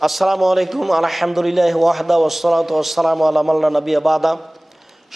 আসসালামু আলাইকুম, আলহামদুলিল্লাহ, ওয়াহদা ওসলাত ওসালাম আল্লাহ নবী আবাদা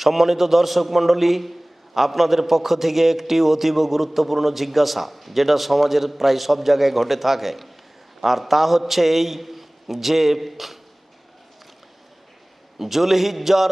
সম্মানিত দর্শক মণ্ডলী, আপনাদের পক্ষ থেকে একটি অতীব গুরুত্বপূর্ণ জিজ্ঞাসা, যেটা সমাজের প্রায় সব জায়গায় ঘটে থাকে। আর তা হচ্ছে এই যে জুলহিজ্জার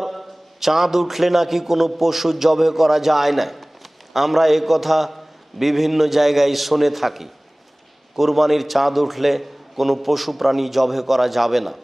চাঁদ উঠলে নাকি কোনো পশু জবে করা যায় না। আমরা কথা বিভিন্ন জায়গায় শুনে থাকি। কুরবানির চাঁদ উঠলে কোনো পশু প্রাণী জবে করা যাবে না।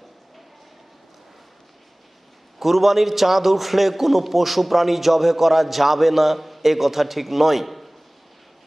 কুরবানির চাঁদ উঠলে কোনো পশু প্রাণী জবে করা যাবে না, এ কথা ঠিক নয়।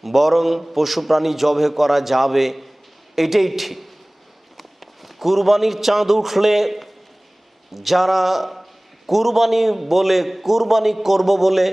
বরং পশু প্রাণী জবে করা যাবে, এটাই ঠিক। কুরবানির চাঁদ উঠলে যারা কুরবানি বলে, কুরবানি করব বলে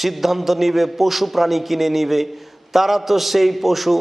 সিদ্ধান্ত নিবে, পশু প্রাণী কিনে নিবে, তারা তো সেই পশু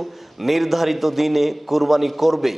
নির্ধারিত দিনে কুরবানি করবেই।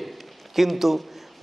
কিন্তু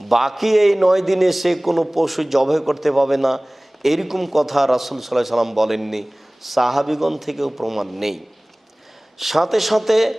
বাকি এই নয় দিনে সে কোনো পশু জবে করতে পাবে না। এরকম কথা রাসুল সাল্লাহ সাল্লাম বলেননি। সাহাবিগণ থেকেও প্রমাণ নেই। সাথে সাথে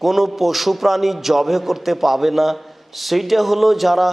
কোনো পশু প্রাণী জবে করতে পাবে না সেইটা হলো যারা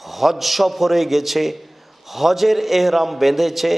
হজ সফরে গেছে, হজের এহরাম বেঁধেছে,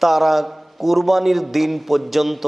তারা কুরবানির দিন পর্যন্ত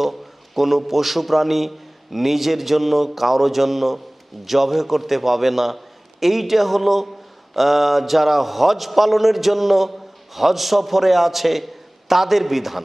কোনো পশু প্রাণী নিজের জন্য, কারও জন্য জবে করতে পাবে না। এইটা হলো যারা হজ পালনের জন্য হজ সফরে আছে, তাদের বিধান।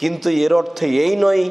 কিন্তু এর অর্থ এই নয়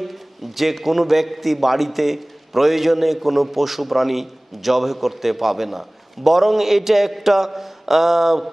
যে কোনো ব্যক্তি বাড়িতে প্রয়োজনে কোনো পশু প্রাণী জবে করতে পাবে না। বরং এটা একটা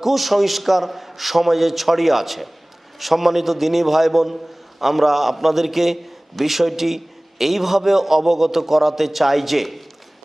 কুসংস্কার সমাজে ছড়িয়ে আছে। সম্মানিত দিনী ভাই বোন আমরা আপনাদেরকে বিষয়টি এইভাবে অবগত করাতে চাই যে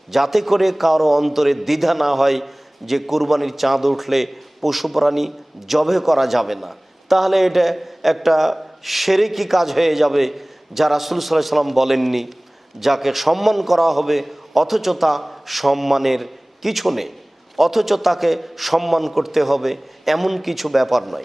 যাতে করে কারও অন্তরে দ্বিধা না হয় যে কুরবানির চাঁদ উঠলে পশু প্রাণী জবে করা যাবে না। তাহলে এটা একটা সেরেকি কাজ হয়ে যাবে যা রাসুল সাল্লাহ সাল্লাম বলেননি, যাকে সম্মান করা হবে, অথচ তা সম্মানের কিছু নেই। অথচ তাকে সম্মান করতে হবে এমন কিছু ব্যাপার নয়।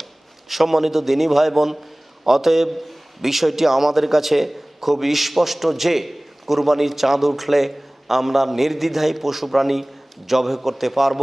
সম্মানিত দিনী ভাই বোন অতএব বিষয়টি আমাদের কাছে খুব স্পষ্ট যে কুরবানির চাঁদ উঠলে আমরা নির্দ্বিধায় পশু প্রাণী জবে করতে পারব,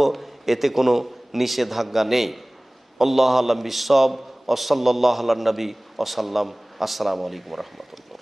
এতে কোনো নিষেধাজ্ঞা নেই। আল্লাহ আলম বিসব ওসল্লাহ নবী ওসাল্লাম। আসসালামু আলাইকুম রহমতুল্লাহ।